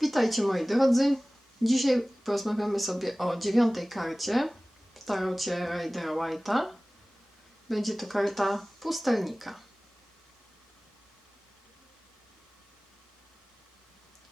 Witajcie moi drodzy. Dzisiaj porozmawiamy sobie o dziewiątej karcie w tarocie Ridera White'a. Będzie to karta pustelnika.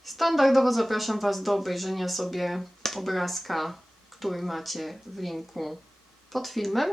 Standardowo zapraszam Was do obejrzenia sobie obrazka, który macie w linku pod filmem.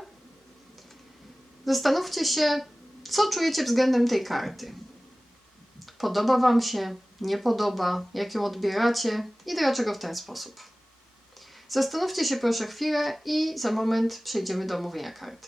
Zastanówcie się, co czujecie względem tej karty. Podoba Wam się, nie podoba, jak ją odbieracie i dlaczego w ten sposób. Zastanówcie się proszę chwilę i za moment przejdziemy do omówienia karty.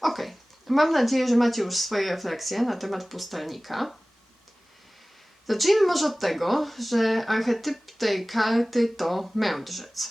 Ok, mam nadzieję, że macie już swoje refleksje na temat pustelnika. Zacznijmy może od tego, że archetyp tej karty to mędrzec.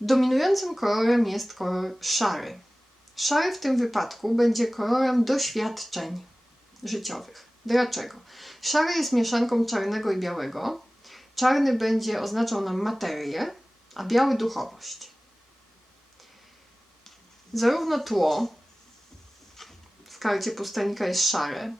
Dominującym kolorem jest kolor szary. Szary w tym wypadku będzie kolorem doświadczeń życiowych. Dlaczego? Szary jest mieszanką czarnego i białego. Czarny będzie oznaczał nam materię, a biały duchowość. Zarówno tło w karcie pustelnika jest szare,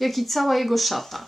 jak i cała jego szata.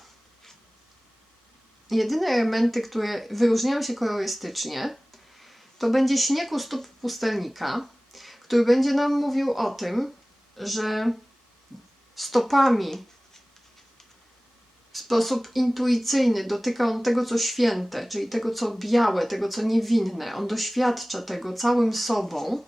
Jedyne elementy, które wyróżniają się kolorystycznie, to będzie śnieg u stóp pustelnika, który będzie nam mówił o tym, że stopami w sposób intuicyjny dotyka on tego, co święte, czyli tego, co białe, tego, co niewinne. On doświadcza tego całym sobą.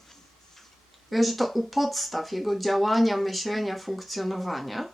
Leży to u podstaw jego działania, myślenia, funkcjonowania.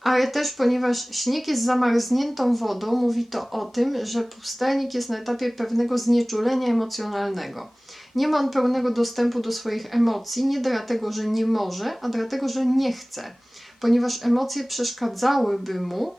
Ale też, ponieważ śnieg jest zamarzniętą wodą, mówi to o tym, że pustelnik jest na etapie pewnego znieczulenia emocjonalnego. Nie ma on pełnego dostępu do swoich emocji, nie dlatego, że nie może, a dlatego, że nie chce, ponieważ emocje przeszkadzałyby mu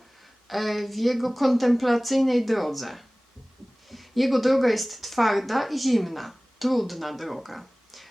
e, w jego kontemplacyjnej drodze. Jego droga jest twarda i zimna, trudna droga.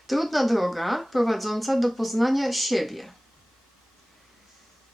Trudna droga prowadząca do poznania siebie.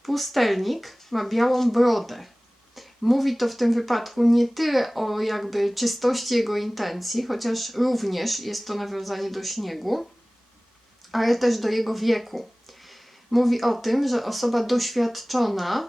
Pustelnik ma białą brodę. Mówi to w tym wypadku nie tyle o jakby czystości jego intencji, chociaż również jest to nawiązanie do śniegu, ale też do jego wieku. Mówi o tym, że osoba doświadczona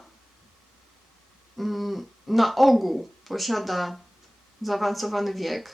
mm, na ogół posiada zaawansowany wiek,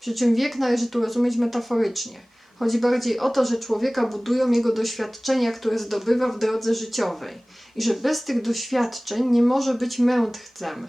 przy czym wiek należy tu rozumieć metaforycznie. Chodzi bardziej o to, że człowieka budują jego doświadczenia, które zdobywa w drodze życiowej. I że bez tych doświadczeń nie może być mędrcem,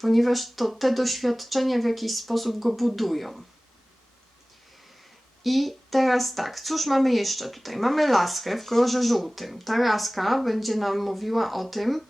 ponieważ to te doświadczenia w jakiś sposób go budują. I teraz tak, cóż mamy jeszcze tutaj? Mamy laskę w kolorze żółtym. Ta laska będzie nam mówiła o tym,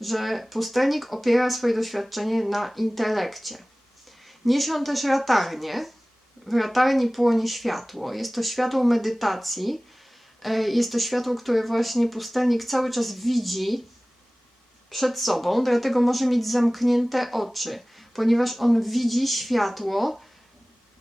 że pustelnik opiera swoje doświadczenie na intelekcie. Niesie on też latarnię, w latarni płonie światło. Jest to światło medytacji. E, Jest to światło, które właśnie pustelnik cały czas widzi przed sobą, dlatego może mieć zamknięte oczy, ponieważ on widzi światło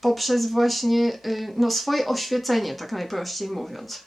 poprzez właśnie y, no, swoje oświecenie, tak najprościej mówiąc.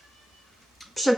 Prze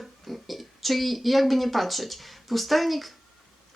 czyli jakby nie patrzeć, pustelnik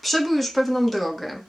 przebył już pewną drogę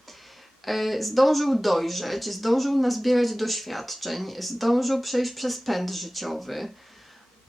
zdążył dojrzeć, zdążył nazbierać doświadczeń, zdążył przejść przez pęd życiowy,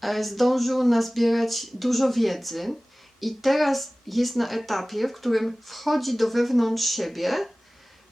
e, zdążył nazbierać dużo wiedzy i teraz jest na etapie, w którym wchodzi do wewnątrz siebie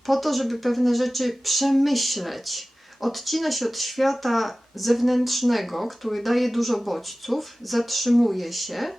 po to, żeby pewne rzeczy przemyśleć. Odcina się od świata zewnętrznego, który daje dużo bodźców, zatrzymuje się,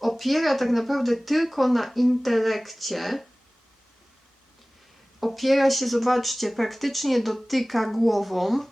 opiera tak naprawdę tylko na intelekcie, opiera się, zobaczcie, praktycznie dotyka głową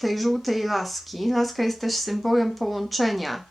tej żółtej laski. Laska jest też symbolem połączenia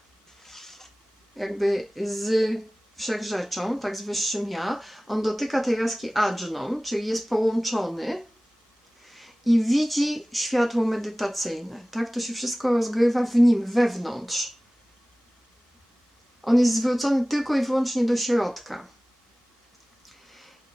jakby z wszechrzeczą, tak z wyższym ja. On dotyka tej laski adżną, czyli jest połączony i widzi światło medytacyjne. Tak? To się wszystko rozgrywa w nim, wewnątrz. On jest zwrócony tylko i wyłącznie do środka.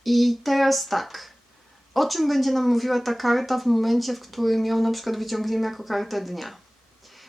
I teraz tak. O czym będzie nam mówiła ta karta w momencie, w którym ją na przykład wyciągniemy jako kartę dnia?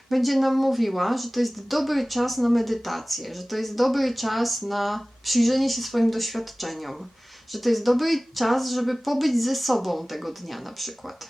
Będzie nam mówiła, że to jest dobry czas na medytację, że to jest dobry czas na przyjrzenie się swoim doświadczeniom, że to jest dobry czas, żeby pobyć ze sobą tego dnia na przykład.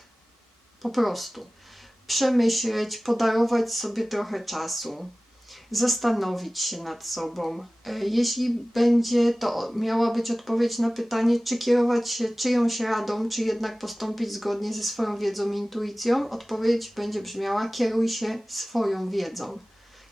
Po prostu. Przemyśleć, podarować sobie trochę czasu, zastanowić się nad sobą. E, Jeśli będzie to miała być odpowiedź na pytanie, czy kierować się czyjąś radą, czy jednak postąpić zgodnie ze swoją wiedzą i intuicją, odpowiedź będzie brzmiała: kieruj się swoją wiedzą.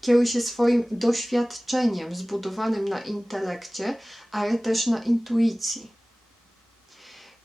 Kieruj się swoim doświadczeniem zbudowanym na intelekcie, ale też na intuicji.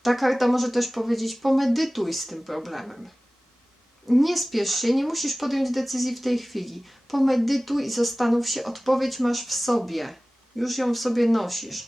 Ta karta może też powiedzieć: pomedytuj z tym problemem. Nie spiesz się, nie musisz podjąć decyzji w tej chwili. Pomedytuj i zastanów się, odpowiedź masz w sobie. Już ją w sobie nosisz.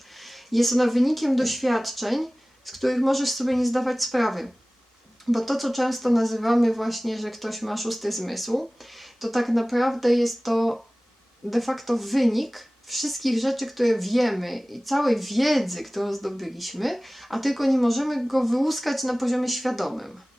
Jest ona wynikiem doświadczeń, z których możesz sobie nie zdawać sprawy. Bo to, co często nazywamy właśnie, że ktoś ma szósty zmysł, to tak naprawdę jest to de facto wynik wszystkich rzeczy, które wiemy i całej wiedzy, którą zdobyliśmy, a tylko nie możemy go wyłuskać na poziomie świadomym.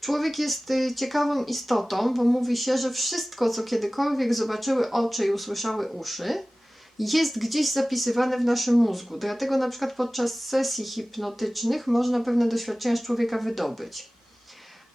Człowiek jest y, ciekawą istotą, bo mówi się, że wszystko, co kiedykolwiek zobaczyły oczy i usłyszały uszy, jest gdzieś zapisywane w naszym mózgu. Dlatego na przykład podczas sesji hipnotycznych można pewne doświadczenia z człowieka wydobyć.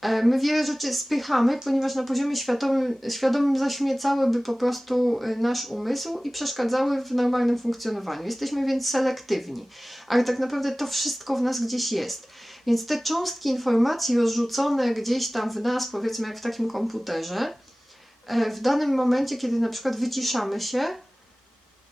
E, My wiele rzeczy spychamy, ponieważ na poziomie świadomym, świadomym zaśmiecałyby po prostu y, nasz umysł i przeszkadzały w normalnym funkcjonowaniu. Jesteśmy więc selektywni, ale tak naprawdę to wszystko w nas gdzieś jest. Więc te cząstki informacji rozrzucone gdzieś tam w nas, powiedzmy jak w takim komputerze, e, w danym momencie, kiedy na przykład wyciszamy się,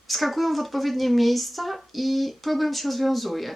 wskakują w odpowiednie miejsca i problem się rozwiązuje.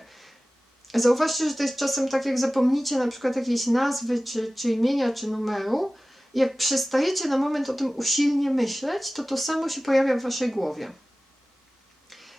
Zauważcie, że to jest czasem tak, jak zapomnicie na przykład jakiejś nazwy, czy, czy imienia, czy numeru. Jak przestajecie na moment o tym usilnie myśleć, to to samo się pojawia w waszej głowie.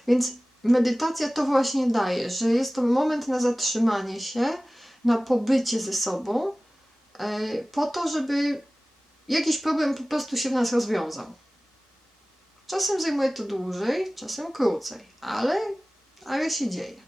Więc medytacja to właśnie daje, że jest to moment na zatrzymanie się, na pobycie ze sobą, e, po to, żeby jakiś problem po prostu się w nas rozwiązał. Czasem zajmuje to dłużej, czasem krócej, ale, ale się dzieje.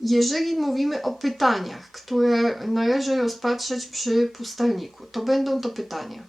Jeżeli mówimy o pytaniach, które należy rozpatrzeć przy pustelniku, to będą to pytania.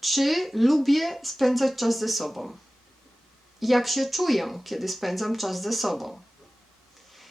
Czy lubię spędzać czas ze sobą? Jak się czuję, kiedy spędzam czas ze sobą?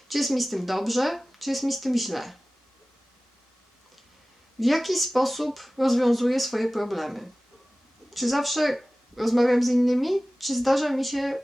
Czy jest mi z tym dobrze, czy jest mi z tym źle? W jaki sposób rozwiązuję swoje problemy? Czy zawsze rozmawiam z innymi, czy zdarza mi się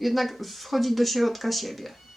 jednak wchodzić do środka siebie?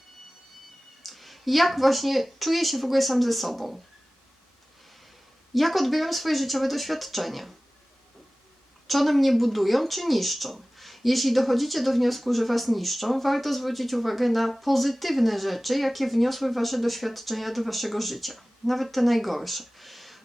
Jak właśnie czuję się w ogóle sam ze sobą? Jak odbieram swoje życiowe doświadczenia? Czy one mnie budują, czy niszczą? Jeśli dochodzicie do wniosku, że was niszczą, warto zwrócić uwagę na pozytywne rzeczy, jakie wniosły wasze doświadczenia do waszego życia, nawet te najgorsze.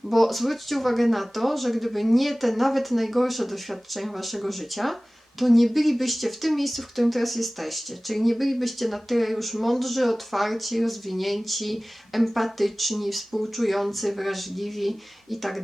Bo zwróćcie uwagę na to, że gdyby nie te nawet najgorsze doświadczenia waszego życia, to nie bylibyście w tym miejscu, w którym teraz jesteście. Czyli nie bylibyście na tyle już mądrzy, otwarci, rozwinięci, empatyczni, współczujący, wrażliwi i tak.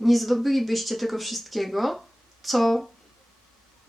Nie zdobylibyście tego wszystkiego, co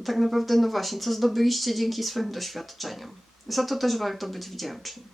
tak naprawdę, no właśnie, co zdobyliście dzięki swoim doświadczeniom. Za to też warto być wdzięcznym.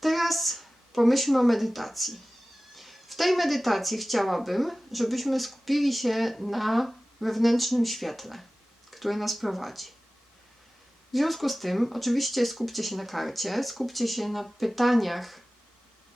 Teraz pomyślmy o medytacji. W tej medytacji chciałabym, żebyśmy skupili się na wewnętrznym świetle, które nas prowadzi. W związku z tym, oczywiście skupcie się na karcie, skupcie się na pytaniach,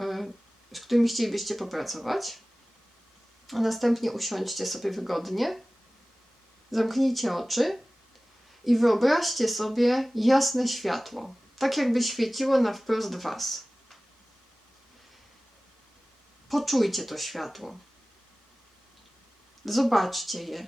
y, z którymi chcielibyście popracować, a następnie usiądźcie sobie wygodnie, zamknijcie oczy i wyobraźcie sobie jasne światło, tak jakby świeciło na wprost Was. Poczujcie to światło. Zobaczcie je.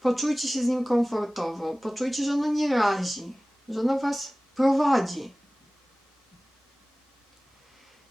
Poczujcie się z nim komfortowo. Poczujcie, że ono nie razi, że ono Was prowadzi.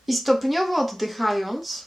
I stopniowo oddychając,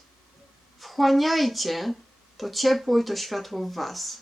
wchłaniajcie to ciepło i to światło w Was.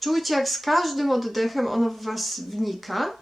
Czujcie, jak z każdym oddechem ono w Was wnika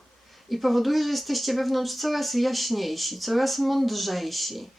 i powoduje, że jesteście wewnątrz coraz jaśniejsi, coraz mądrzejsi.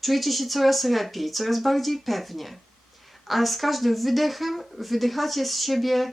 Czujecie się coraz lepiej, coraz bardziej pewnie. A z każdym wydechem wydychacie z siebie,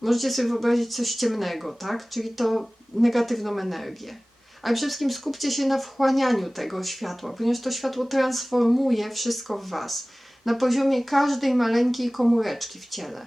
możecie sobie wyobrazić coś ciemnego, tak? Czyli to negatywną energię. Ale przede wszystkim skupcie się na wchłanianiu tego światła, ponieważ to światło transformuje wszystko w Was na poziomie każdej maleńkiej komóreczki w ciele.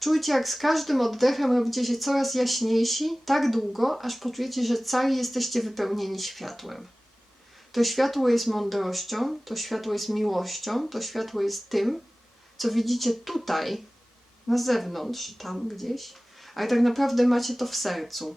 Czujcie, jak z każdym oddechem robicie się coraz jaśniejsi, tak długo, aż poczujecie, że cali jesteście wypełnieni światłem. To światło jest mądrością, to światło jest miłością, to światło jest tym, co widzicie tutaj, na zewnątrz, tam gdzieś, ale tak naprawdę macie to w sercu.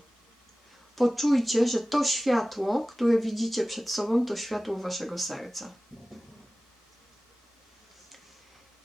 Poczujcie, że to światło, które widzicie przed sobą, to światło waszego serca.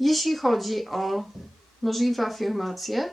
Jeśli chodzi o możliwe afirmacje,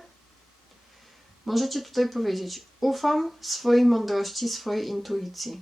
możecie tutaj powiedzieć: Ufam swojej mądrości, swojej intuicji.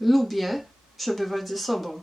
Lubię przebywać ze sobą.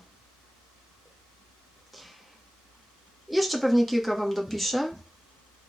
Jeszcze pewnie kilka Wam dopiszę.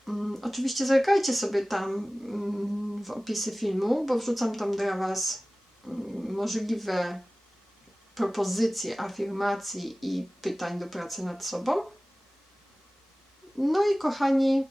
Mm, Oczywiście zerkajcie sobie tam mm, w opisy filmu, bo wrzucam tam dla Was mm, możliwe propozycje afirmacji i pytań do pracy nad sobą. No i kochani,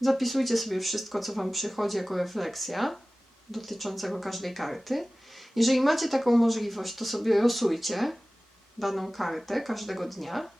zapisujcie sobie wszystko, co Wam przychodzi jako refleksja dotyczącego każdej karty. Jeżeli macie taką możliwość, to sobie losujcie daną kartę każdego dnia.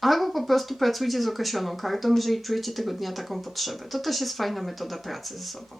Albo po prostu pracujcie z określoną kartą, jeżeli czujecie tego dnia taką potrzebę. To też jest fajna metoda pracy ze sobą.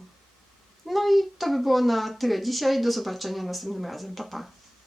No i to by było na tyle dzisiaj. Do zobaczenia następnym razem. Pa, pa.